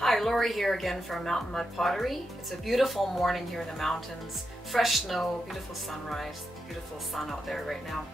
Hi, Lori here again from Mountain Mud Pottery. It's a beautiful morning here in the mountains. Fresh snow, beautiful sunrise, beautiful sun out there right now.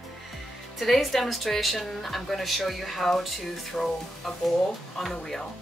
Today's demonstration, I'm going to show you how to throw a bowl on the wheel.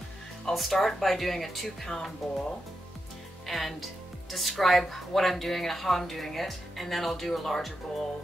I'll start by doing a two pound bowl and describe what I'm doing and how I'm doing it, and then I'll do a larger bowl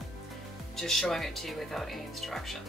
just showing it to you without any instruction.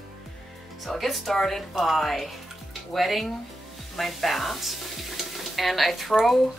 So I'll get started by wetting my bat and I throw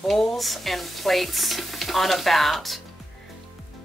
bowls and plates on a bat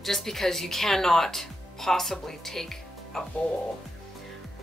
just because you cannot possibly take a bowl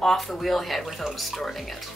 off the wheel head without distorting it.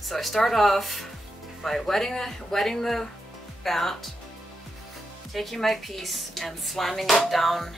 So I start off by wetting the, wetting the bat, taking my piece and slamming it down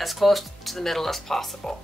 as close to the middle as possible.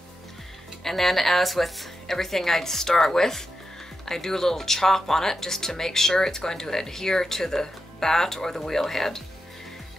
And then as with everything I start with, I do a little chop on it just to make sure it's going to adhere to the bat or the wheel head.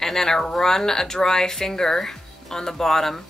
And then I run a dry finger on the bottom,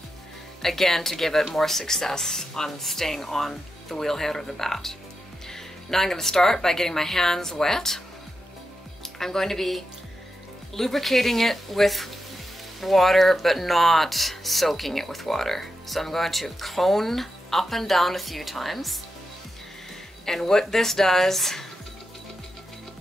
again to give it more success on staying on the wheel head or the bat. Now I'm going to start by getting my hands wet. I'm going to be lubricating it with water but not soaking it with water. So I'm going to cone up and down a few times. And what this does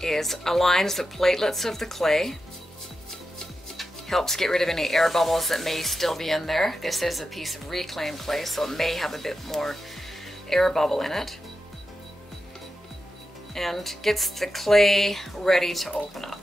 is aligns the platelets of the clay, helps get rid of any air bubbles that may still be in there. This is a piece of reclaimed clay, so it may have a bit more air bubble in it. And gets the clay ready to open up.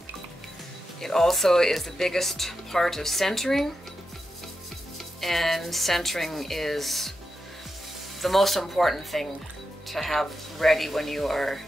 It also is the biggest part of centering, and centering is the most important thing to have ready when you are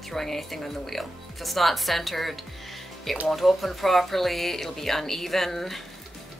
throwing anything on the wheel. If it's not centered, it won't open properly, it'll be uneven,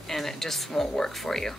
and it just won't work for you.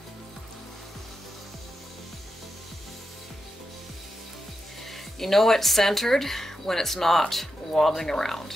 You know it's centered when it's not wobbling around.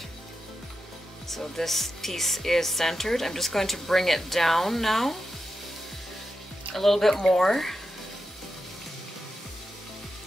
So this piece is centered. I'm just going to bring it down now a little bit more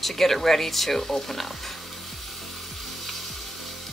to get it ready to open up.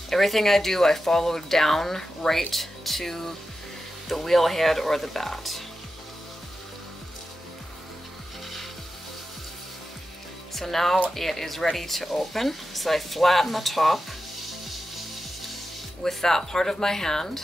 Everything I do, I follow down right to the wheel head or the bat. So now it is ready to open. So I flatten the top with that part of my hand.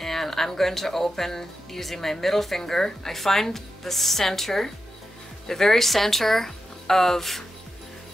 And I'm going to open using my middle finger. I find the center, the very center of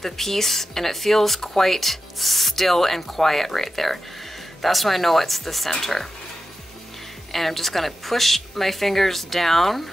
the piece and it feels quite still and quiet right there. That's when I know it's the center. And I'm just gonna push my fingers down.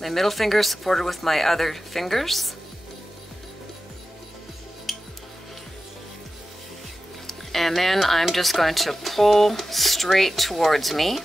My middle finger supported with my other fingers. And then I'm just going to pull straight towards me.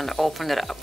And open it up.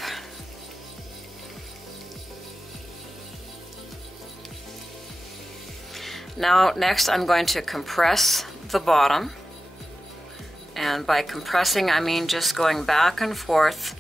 Now next I'm going to compress the bottom and by compressing I mean just going back and forth.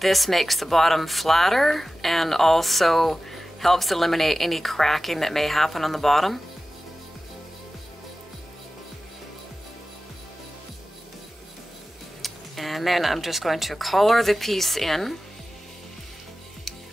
This makes the bottom flatter and also helps eliminate any cracking that may happen on the bottom. And then I'm just going to collar the piece in.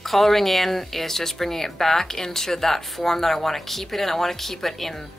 Collaring in is just bringing it back into that form that I want to keep it in. I want to keep it in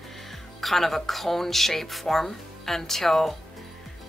kind of a cone shape form until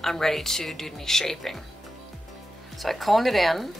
I'm ready to do any shaping. So I cone it in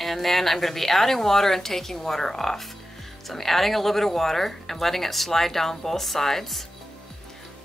and then I'm going to be adding water and taking water off. So I'm adding a little bit of water and letting it slide down both sides.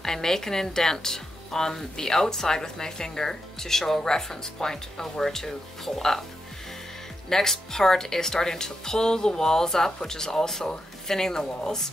I make an indent on the outside with my finger to show a reference point of where to pull up. Next part is starting to pull the walls up, which is also thinning the walls.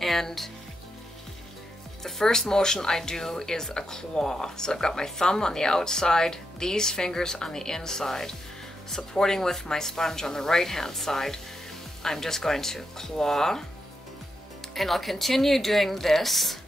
And the first motion I do is a claw. So I've got my thumb on the outside, these fingers on the inside. Supporting with my sponge on the right hand side, I'm just going to claw. And I'll continue doing this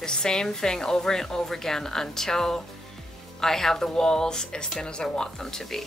the same thing over and over again until I have the walls as thin as I want them to be.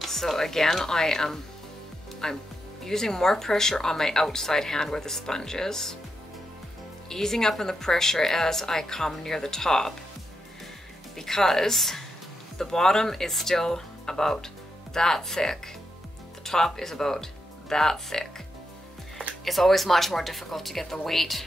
So again, I am I'm using more pressure on my outside hand where the sponge is, easing up on the pressure as I come near the top because the bottom is still about that thick. The top is about that thick. It's always much more difficult to get the weight,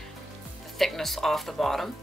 thickness off the bottom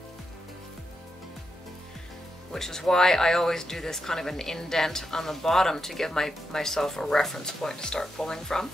which is why I always do this kind of an indent on the bottom to give my, myself a reference point to start pulling from.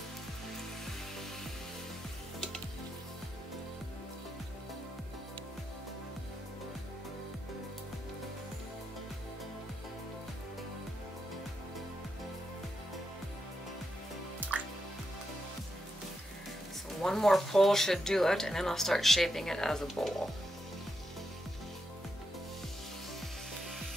One more pull should do it and then I'll start shaping it as a bowl.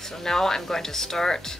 So now I'm going to start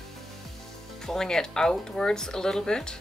pulling it outwards a little bit.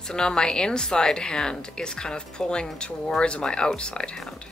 So now my inside hand is kind of pulling towards my outside hand.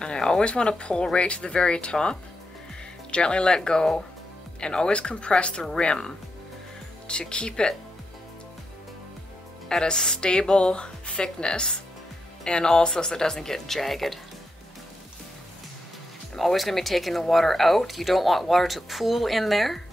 And I always want to pull right to the very top, gently let go, and always compress the rim to keep it at a stable thickness and also so it doesn't get jagged. I'm always going to be taking the water out. You don't want water to pool in there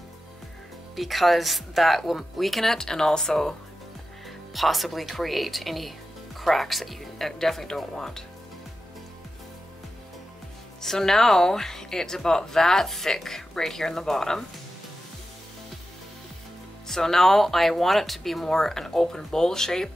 because that will weaken it and also possibly create any cracks that you definitely don't want. So now it's about that thick right here in the bottom. So now I want it to be more an open bowl shape.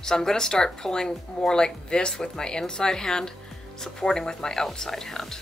So I'm going to start pulling more like this with my inside hand, supporting with my outside hand.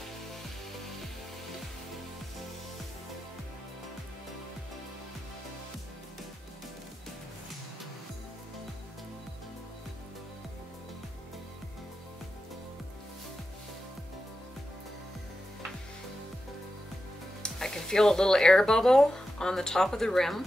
I can feel a little air bubble on the top of the rim.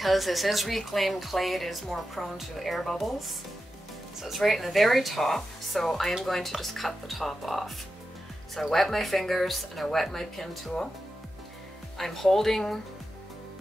Because this is reclaimed clay, it is more prone to air bubbles. So it's right in the very top, so I am going to just cut the top off. So I wet my fingers and I wet my pin tool. I'm holding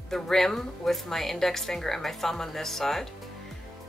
the rim with my index finger and my thumb on this side.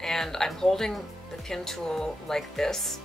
And I'm holding the pin tool like this.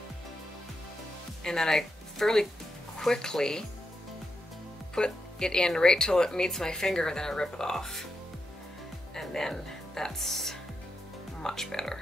And then I fairly quickly put it in right till it meets my finger and then I rip it off. And then that's much better.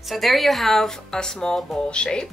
So there you have a small bowl shape.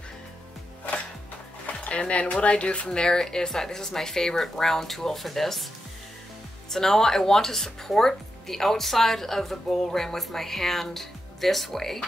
And then what I do from there is that this is my favorite round tool for this. So now I want to support the outside of the bowl rim with my hand this way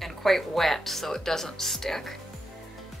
and quite wet so it doesn't stick.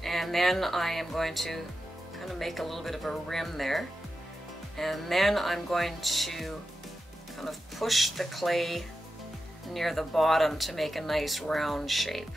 And then I am going to kind of make a little bit of a rim there. And then I'm going to kind of push the clay near the bottom to make a nice round shape.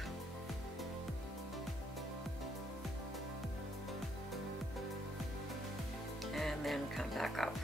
And then come back up.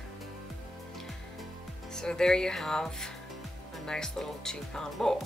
So there you have a nice little two pound bowl.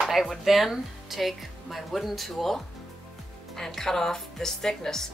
I would then take my wooden tool and cut off this thickness.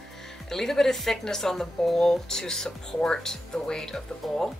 A bit of thickness on the bowl to support the weight of the bowl.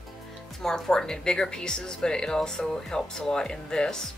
It's more important in bigger pieces, but it also helps a lot in this.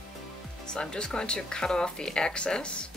So I'm just going to cut off the excess.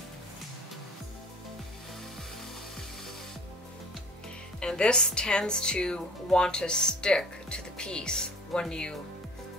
And this tends to want to stick to the piece when you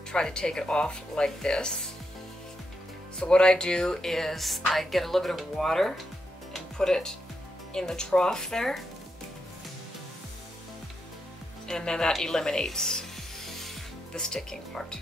try to take it off like this. So what I do is I get a little bit of water and put it in the trough there. And then that eliminates the sticking part.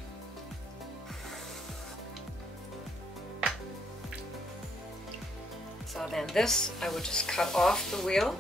So then this, I would just cut off the wheel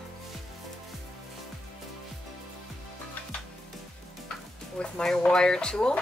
with my wire tool.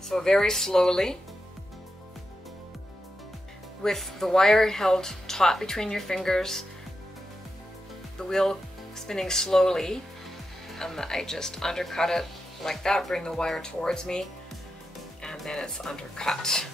So very slowly with the wire held taut between your fingers, the wheel spinning slowly, and I just undercut it like that, bring the wire towards me, and then it's undercut.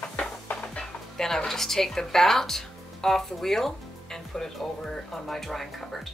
Then I would just take the bat off the wheel and put it over on my drying cupboard.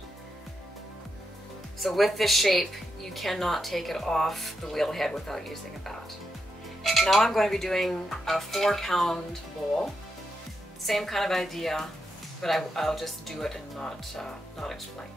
So with this shape, you cannot take it off the wheel head without using a bat. Now I'm going to be doing a four pound bowl. Same kind of idea, but I, will just do it and not, uh, not explain.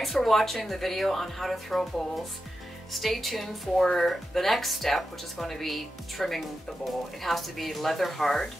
Thanks for watching the video on how to throw bowls. Stay tuned for the next step, which is going to be trimming the bowl. It has to be leather hard,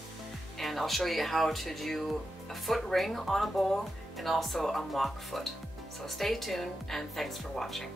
and I'll show you how to do a foot ring on a bowl and also a mock foot. So stay tuned, and thanks for watching.